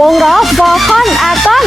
วงล้อฟอร์คอนอาร์กอน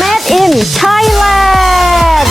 Made in Thailand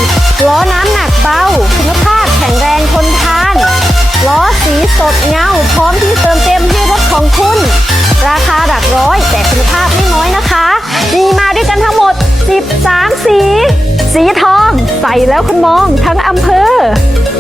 ล้อน้ำหนักเบาคุณภาพแข็งแรงทนทาน ล้อสีสดเงา พร้อมที่เติมเต็มให้รถของคุณ ราคาหลักร้อย แต่คุณภาพไม่น้อยนะคะ มีมาด้วยกันทั้งหมด 13 สี สีทอง ใส่แล้วคุณมองทั้งอำเภอ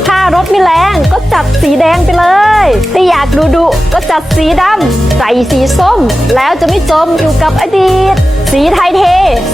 ถ้ารถ ไม่แรงก็จัดสีแดงไปเลยถ้าอยากดูดุก็จัดสีดำใส่สีส้ม แล้วจะไม่จมอยู่กับอดีต สีไทยเท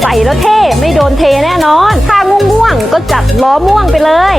ใส่แล้วเทไม่โดนเทแน่นอน ถ้าม่วงๆก็จัดล้อม่วงไปเลย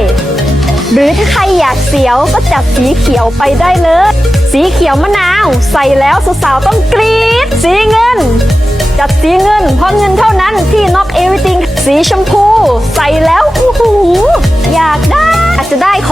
หรือถ้าใครอยากเสียวก็จัดสีเขียวไปได้เลย สีเขียวมะนาวใส่แล้วสาวๆต้องกรี๊ดสีเงินจัดสีเงินเพราะเงินเท่านั้นที่น็อกเอวิติงสีชมพู ใส่แล้วอู้หู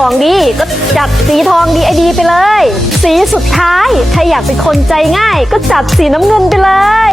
ของดีก็จัดสีทองดีไอดีไปเลย สีสุดท้าย ถ้าอยากเป็นคนใจง่าย ก็จัดสีน้ำเงินไปเลย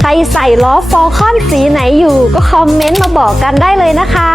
ใครใส่ล้อฟอลคอนสีไหนอยู่ ก็คอมเมนต์มาบอกกันได้เลยนะคะ